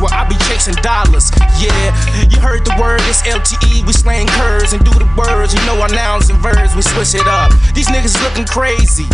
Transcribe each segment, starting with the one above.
where I be chasing dollars. Yeah, you heard the word, it's LTE. We slang curves and do the words. You know our nouns and verbs, we switch it up. These niggas looking crazy.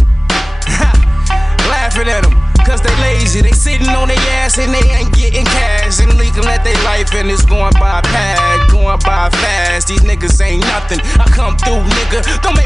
Laughing at them, cause they lazy. They sitting on their ass and they ain't getting cash. And leaking at their life and it's going by pad, going by fast. These niggas ain't nothing. I come through, nigga. Don't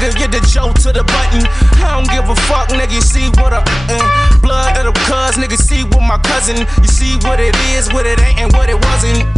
nigga, get the joke to the button. I don't give a fuck, nigga. You see what a uh, blood of the cuz, nigga. See what my cousin. You see what it is, what it ain't, and what it wasn't.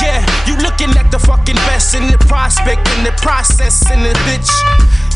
Yeah, you looking at the fucking best in the prospect in the process in the bitch.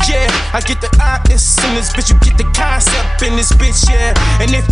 Yeah, I get the honest in this bitch, you get the concept in this bitch, yeah. And if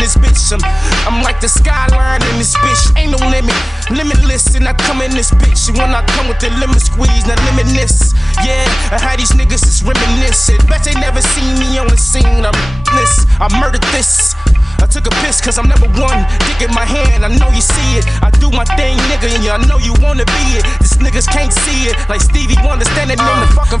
this bitch. I'm, I'm like the skyline in this bitch, ain't no limit, limitless. And I come in this bitch, and when I come with the limit squeeze, not limitless. Yeah, I how these niggas is reminiscing. Bet they never seen me on the scene. I'm this, I murdered this. I took a piss cause I'm number one. Dick in my hand, I know you see it. I do my thing, nigga, and you, I know you wanna be it. These niggas can't see it. Like Stevie Wonder standing uh, in the uh, fucking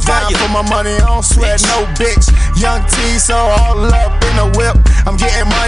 fire. For my money, I don't sweat bitch. no bitch. Young T, so all up in the whip. I'm getting money,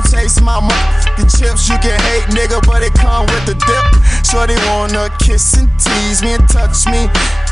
I'm chasing my motherfucking chips. You can hate, nigga, but it come with the dip. Shorty wanna kiss and tease me and touch me.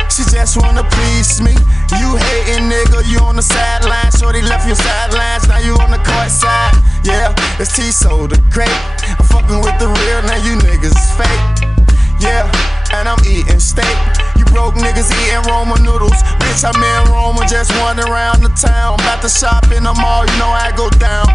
She just wanna please me. You hating, nigga, you on the sideline. Shorty left your sidelines, now you on the court side. Yeah, it's T so the great. I'm fucking with the real, now you niggas fake. Yeah, and I'm eating steak. You broke niggas eating Roma noodles. Bitch, I'm in Roma, just wandering around the town. About to shop in the mall, you know I go down.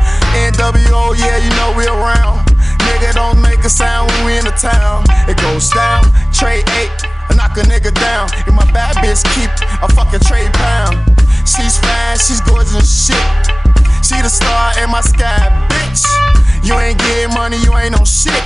NWO, yeah, you know we around. Nigga, don't make a sound when we in the town. It goes down, trade eight. I knock a nigga down. And my bad bitch keep a fucking trade pound. She's fine, she's gorgeous and shit. She the star in my sky, bitch. You ain't getting money, you ain't no shit.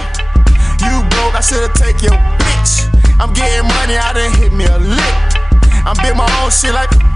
You broke, I should've take your bitch. I'm getting money, I done hit me a lick. I'm build my own shit like.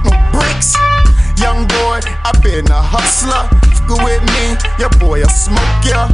Boy, I been a hustler. Fuck with me, your boy a smoker.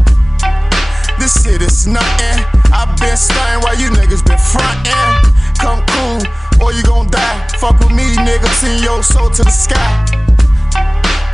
This shit is nothing. I been stunting while you niggas been frontin'. Come cool, or you gon' die. Fuck with me, nigga. Send your soul to the sky.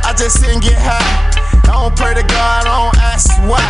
I just sit and get high. I don't pray to God, I don't ask why.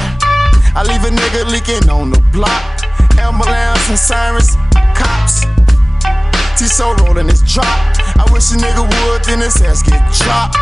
I leave a nigga leaking on the block. Ambulance and sirens, cops. T-So rolling his drop. I wish a nigga would, then his ass get dropped.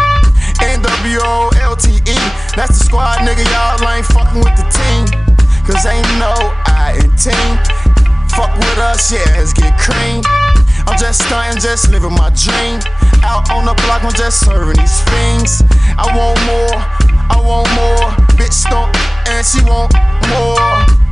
NWO LTE, that's the squad, nigga. Y'all ain't fucking with the team. Cause ain't no I in team. Fuck with us, yeah, ass get cream. I'm just stunting, just living my dream. Out on the block, I'm just serving these things. I want more, I want more. Bitch don't, and she want more.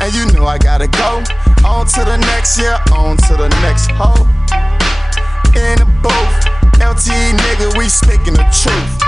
And you know I gotta go. On to the next, yeah, on to the next hoe. In the booth, LTE nigga, we speaking the truth.